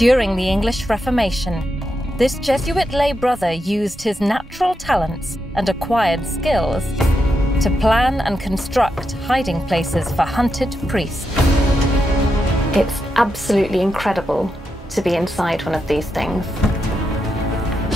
During the English Reformation, this Jesuit lay brother used his natural talents and acquired skills to plan and construct hiding places for hunted priests. It's absolutely incredible to be inside one of these things.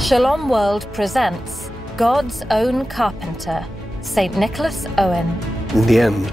Shalom World presents God's own carpenter, St. Nicholas Owen. In the end,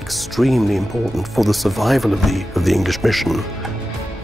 extremely important for the survival of the, of the English mission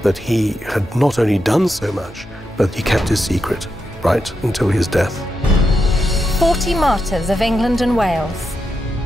that he had not only done so much, but he kept his secret right until his death. 40 Martyrs of England and Wales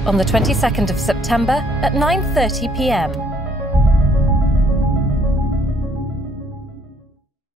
on the 22nd of September at 9:30 p.m.